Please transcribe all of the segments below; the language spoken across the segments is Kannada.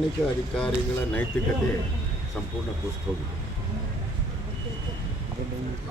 ಸೈನಿಕ ಅಧಿಕಾರಿಗಳ ನೈತಿಕತೆ ಸಂಪೂರ್ಣ ಕುಸಿತೋಗಿದೆ.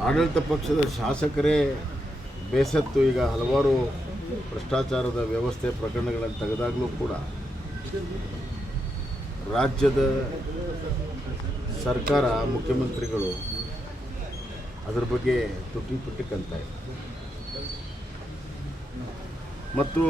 ಆಡಳಿತ ಪಕ್ಷದ ಶಾಸಕರೇ ಬೇಸತ್ತು ಈಗ ಹಲವಾರು ಭ್ರಷ್ಟಾಚಾರದ ವ್ಯವಸ್ಥೆ ಪ್ರಕರಣಗಳನ್ನು ತೆಗೆದಾಗಲೂ ಕೂಡ ರಾಜ್ಯದ ಸರ್ಕಾರ, ಮುಖ್ಯಮಂತ್ರಿಗಳು ಅದರ ಬಗ್ಗೆ ತುಟಿ ಪುಟ್ಟಿ ಕಂತಾರೆ ಮತ್ತು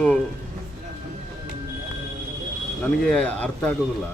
ನನಗೆ ಅರ್ಥ ಆಗೋದಿಲ್ಲ.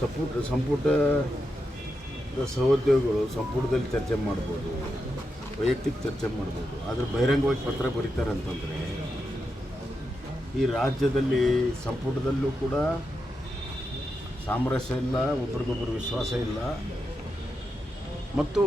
ಸಂಪುಟ ಸಂಪುಟದ ಸಹೋದ್ಯೋಗಿಗಳು ಸಂಪುಟದಲ್ಲಿ ಚರ್ಚೆ ಮಾಡ್ಬೋದು, ವೈಯಕ್ತಿಕ ಚರ್ಚೆ ಮಾಡ್ಬೋದು, ಆದರೆ ಬಹಿರಂಗವಾಗಿ ಪತ್ರ ಬರೀತಾರೆ ಅಂತಂದರೆ, ಈ ರಾಜ್ಯದಲ್ಲಿ ಸಂಪುಟದಲ್ಲೂ ಕೂಡ ಸಾಮರಸ್ಯ ಇಲ್ಲ ಒಬ್ರಿಗೊಬ್ಬರು ವಿಶ್ವಾಸ ಇಲ್ಲ. ಮತ್ತು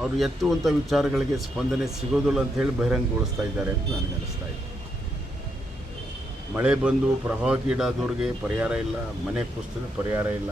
ಅವರು ಎತ್ತುವಂಥ ವಿಚಾರಗಳಿಗೆ ಸ್ಪಂದನೆ ಸಿಗೋದಿಲ್ಲ ಅಂತ ಹೇಳಿ ಬಹಿರಂಗಗೊಳಿಸ್ತಾ ಇದ್ದಾರೆ ಅಂತ ನನಗೆ ಅನಿಸ್ತಾ ಇದೆ. ಮಳೆ ಬಂದು ಪ್ರವಾಹಕ್ಕೀಡಾದವ್ರಿಗೆ ಪರಿಹಾರ ಇಲ್ಲ, ಮನೆ ಕುಸ್ತಿನ ಪರಿಹಾರ ಇಲ್ಲ.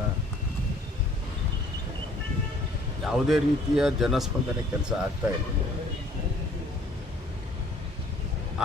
ಯಾವುದೇ ರೀತಿಯ ಜನಸ್ಪಂದನೆ ಕೆಲಸ ಆಗ್ತಾ ಇಲ್ಲ.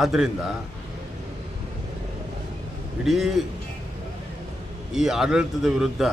ಆದ್ದರಿಂದ ಇಡೀ ಈ ಆಡಳಿತದ ವಿರುದ್ಧ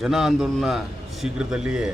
ಜನ ಆಂದೋಲನ ಶೀಘ್ರದಲ್ಲಿಯೇ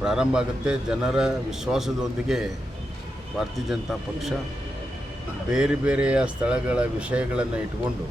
ಪ್ರಾರಂಭ ಆಗುತ್ತೆ. ಜನರ ವಿಶ್ವಾಸದೊಂದಿಗೆ ಭಾರತೀಯ ಜನತಾ ಪಕ್ಷ ಬೇರೆ ಬೇರೆಯ ಸ್ಥಳಗಳ ವಿಷಯಗಳನ್ನು ಇಟ್ಕೊಂಡು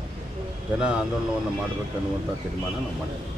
ಜನ ಆಂದೋಲನವನ್ನು ಮಾಡಬೇಕನ್ನುವಂಥ ತೀರ್ಮಾನ ನಾವು ಮಾಡಿದ್ವಿ.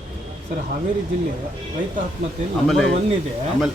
ಸರ್ ಹಾವೇರಿ ಜಿಲ್ಲೆ ರೈತ ಆತ್ಮಹತ್ಯೆ ಆಮೇಲೆ ಒಂದಿದೆ ಆಮೇಲೆ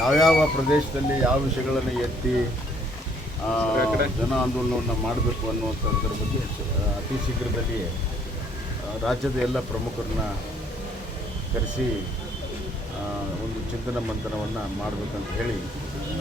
ಯಾವ್ಯಾವ ಪ್ರದೇಶದಲ್ಲಿ ಯಾವ ವಿಷಯಗಳನ್ನು ಎತ್ತಿ ಜನ ಆಂದೋಲನವನ್ನು ಮಾಡಬೇಕು ಅನ್ನುವಂಥದ್ರ ಬಗ್ಗೆ ಅತಿ ಶೀಘ್ರದಲ್ಲಿಯೇ ರಾಜ್ಯದ ಎಲ್ಲ ಪ್ರಮುಖರನ್ನ ಕರೆಸಿ ಒಂದು ಚಿಂತನ ಮಂಥನವನ್ನು ಮಾಡಬೇಕಂತ ಹೇಳಿ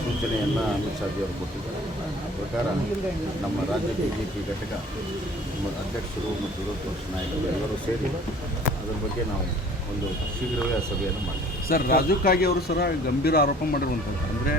ಸೂಚನೆಯನ್ನು ಅಮಿತ್ ಶಾ ಅವರು ಕೊಟ್ಟಿದ್ದಾರೆ. ಆ ಪ್ರಕಾರ ನಮ್ಮ ರಾಜ್ಯ ಬಿ ಜೆ ಪಿ ಘಟಕ ನಮ್ಮ ಅಧ್ಯಕ್ಷರು ಮತ್ತು ವಿರೋಧ ಪಕ್ಷ ನಾಯಕರು ಎಲ್ಲರೂ ಸೇರಿ ಅದರ ಬಗ್ಗೆ ನಾವು ಒಂದು ಶೀಘ್ರವೇ ಆ ಸಭೆಯನ್ನು ಮಾಡ್ತೀವಿ. ಸರ್ ರಾಜು ಕಾಗೆ ಅವರು ಸರ ಗಂಭೀರ ಆರೋಪ ಮಾಡಿರುವಂಥದ್ದು ಅಂದರೆ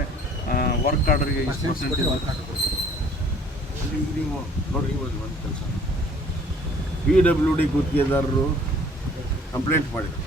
ವರ್ಕ್ ಆರ್ಡರ್ಗೆ ಇಷ್ಟು ಪರ್ಸೆಂಟ್ ಇಲ್ಲಿ ನೀವು ನೋಡಿ ಒಂದು ಒಂದು ಕೆಲಸ. ಪಿ ಡಬ್ಲ್ಯೂ ಡಿ ಗುತ್ತಿಗೆದಾರರು ಕಂಪ್ಲೇಂಟ್ ಮಾಡಿದರು.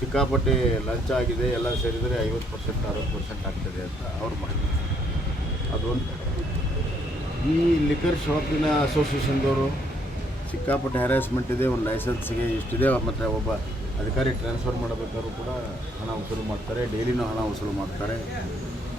ಸಿಕ್ಕಾಪಟ್ಟೆ ಲಂಚ ಆಗಿದೆ, ಎಲ್ಲ ಸೇರಿದರೆ ಐವತ್ತು ಪರ್ಸೆಂಟ್, ಅರವತ್ತು ಪರ್ಸೆಂಟ್ ಆಗ್ತದೆ ಅಂತ ಅವ್ರು ಮಾಡಿದ್ರು ಅದೊಂದು. ಈ ಲಿಕರ್ ಶಾಪಿನ ಅಸೋಸಿಯೇಷನ್ದವರು ಸಿಕ್ಕಾಪಟ್ಟೆ ಹ್ಯಾರಾಸ್ಮೆಂಟ್ ಇದೆ, ಒಂದು ಲೈಸೆನ್ಸ್ಗೆ ಇಷ್ಟಿದೆ, ಮತ್ತು ಒಬ್ಬ ಅಧಿಕಾರಿ ಟ್ರಾನ್ಸ್ಫರ್ ಮಾಡಬೇಕಾದ್ರೂ ಕೂಡ ಹಣ ವಸೂಲು ಮಾಡ್ತಾರೆ ಡೈಲಿನೂ ಹಣ ವಸೂಲು ಮಾಡ್ತಾರೆ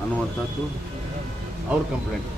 ಅನ್ನುವಂಥದ್ದು ಅವ್ರ complaint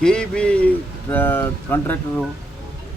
K E B contractor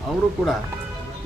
ಅವರು ಕೂಡ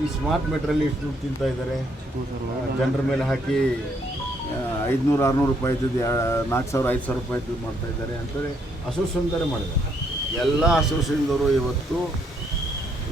ಈ ಸ್ಮಾರ್ಟ್ ಮೀಟ್ರಲ್ಲಿ ಇಷ್ಟು ದುಡ್ಡು ತಿಂತಾ ಇದ್ದಾರೆ. ಜನರ ಮೇಲೆ ಹಾಕಿ ಐದುನೂರು, ಆರುನೂರು ರೂಪಾಯಿ ಇದ್ದದ್ದು ನಾಲ್ಕು ಸಾವಿರ, ಐದು ಸಾವಿರ ರೂಪಾಯಿ ಇದ್ದು ಮಾಡ್ತಾ ಇದ್ದಾರೆ ಅಂತಾರೆ ಅಸೋಸಿಯೇಷನ್ದವರೇ ಮಾಡಿದ್ದಾರೆ. ಎಲ್ಲ ಅಸೋಸಿಯೇಷನ್ದವರು ಇವತ್ತು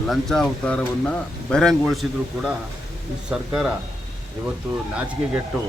ಲಂಚ ಅವತಾರವನ್ನು ಬಹಿರಂಗಗೊಳಿಸಿದ್ರು ಕೂಡ ಈ ಸರ್ಕಾರ ಇವತ್ತು ನಾಚಿಕೆಗೆಟ್ಟು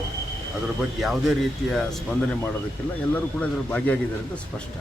ಅದರ ಬಗ್ಗೆ ಯಾವುದೇ ರೀತಿಯ ಸ್ಪಂದನೆ ಮಾಡೋದಕ್ಕಿಲ್ಲ. ಎಲ್ಲರೂ ಕೂಡ ಇದರ ಭಾಗಿಯಾಗಿದ್ದಾರೆ ಅಂತ ಸ್ಪಷ್ಟ.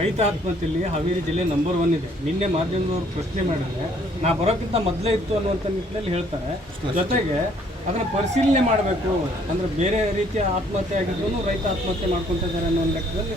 ರೈತ ಆತ್ಮಹತ್ಯೆಯಲ್ಲಿ ಹಾವೇರಿ ಜಿಲ್ಲೆ ನಂಬರ್ ಒನ್ ಇದೆ. ನಿನ್ನೆ ಮಾಧ್ಯಮದವರು ಪ್ರಶ್ನೆ ಮಾಡಿದ್ರೆ ನಾ ಬರೋಕ್ಕಿಂತ ಮೊದಲೇ ಇತ್ತು ಅನ್ನುವಂಥ ನಿಟ್ಟಿನಲ್ಲಿ ಹೇಳ್ತಾರೆ. ಜೊತೆಗೆ ಅದನ್ನು ಪರಿಶೀಲನೆ ಮಾಡಬೇಕು ಅಂದ್ರೆ ಬೇರೆ ರೀತಿಯ ಆತ್ಮಹತ್ಯೆ ಆಗಿದ್ರು ರೈತ ಆತ್ಮಹತ್ಯೆ ಮಾಡ್ಕೊತಾ ಇದ್ದಾರೆ ಅನ್ನೋ ಲೆಕ್ಕದಲ್ಲಿ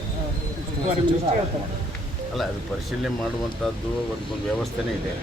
ಅಲ್ಲ ಅದು ಪರಿಶೀಲನೆ ಮಾಡುವಂಥದ್ದು ಒಂದು ವ್ಯವಸ್ಥೆನೇ ಇದೆ.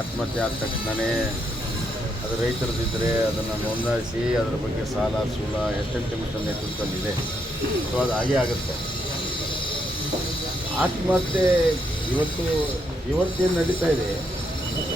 ಆತ್ಮಹತ್ಯೆ ಆದ ತಕ್ಷಣವೇ ಅದು ರೈತರದಿದ್ದರೆ ಅದನ್ನು ನೋಂದಾಯಿಸಿ ಅದರ ಬಗ್ಗೆ ಸಾಲ ಸೂಲ ಎಷ್ಟೆಂಟ್ ಕಮಿಷನ್ ನೇತೃತ್ವದಲ್ಲಿದೆ ಸೊ ಅದು ಹಾಗೇ ಆಗುತ್ತೆ. ಆತ್ಮಹತ್ಯೆ ಇವತ್ತು ಇವತ್ತೇನು ನಡೀತಾ ಇದೆ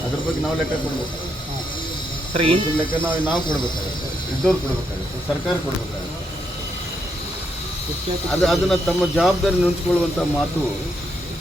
ಅದ್ರ ಬಗ್ಗೆ ನಾವು ಲೆಕ್ಕ ಕೊಡಬೇಕು. ಸರ್ ಲೆಕ್ಕ ನಾವು ನಾವು ಕೊಡಬೇಕಾಗುತ್ತೆ. ಇದ್ದವ್ರು ಕೊಡಬೇಕಾಗುತ್ತೆ ಸರ್ಕಾರ ಕೊಡಬೇಕಾಗುತ್ತೆ. ಅದು ಅದನ್ನು ತಮ್ಮ ಜವಾಬ್ದಾರಿ ನುಂಚ್ಕೊಳ್ಳುವಂಥ ಮಾತು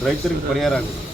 ರೈತರಿಗೆ ಪರಿಹಾರ ಆಗುತ್ತೆ.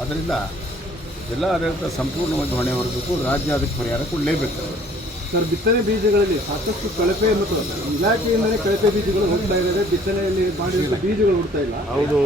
ಆದ್ದರಿಂದ ಜಿಲ್ಲಾ ಆಡಳಿತ ಸಂಪೂರ್ಣವಾಗಿ ಹೊಣೆ ಹೊರಬೇಕು ರಾಜ್ಯ ಅದಕ್ಕೆ ಪರಿಹಾರ ಕೊಡಲೇಬೇಕು. ಸರ್ ಬಿತ್ತನೆ ಬೀಜಗಳಲ್ಲಿ ಸಾಕಷ್ಟು ಕಳಪೆ ಮತ್ತು ಇಲಾಖೆಯಿಂದಲೇ ಕಳಪೆ ಬೀಜಗಳು ಹೋಗ್ತಾ ಇದ್ದಾರೆ ಬಿತ್ತನೆಯಲ್ಲಿ ಮಾಡಿದ ಬೀಜಗಳು ಹುಡ್ತಾ ಇಲ್ಲ. ಹೌದು.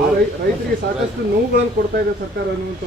ರೈತರಿಗೆ ಸಾಕಷ್ಟು ನೋವುಗಳನ್ನು ಕೊಡ್ತಾ ಇದೆ ಸರ್ಕಾರ ಅನ್ನುವಂಥ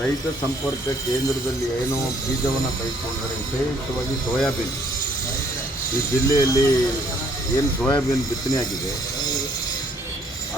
ರೈತ ಸಂಪರ್ಕ ಕೇಂದ್ರದಲ್ಲಿ ಏನೋ ಬೀಜವನ್ನು ತೆಗೆದುಕೊಂಡರೆ ವಿಶೇಷವಾಗಿ ಸೋಯಾಬೀನ್. ಈ ಜಿಲ್ಲೆಯಲ್ಲಿ ಏನು ಸೋಯಾಬೀನ್ ಬಿತ್ತನೆ ಆಗಿದೆ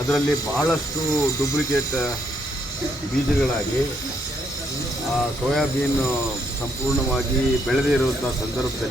ಅದರಲ್ಲಿ ಬಹಳಷ್ಟು ಡೂಪ್ಲಿಕೇಟ್ ಬೀಜಗಳಾಗಿ ಆ ಸೋಯಾಬೀನ್ ಸಂಪೂರ್ಣವಾಗಿ ಬೆಳೆದಿರುವಂಥ ಸಂದರ್ಭದಲ್ಲಿ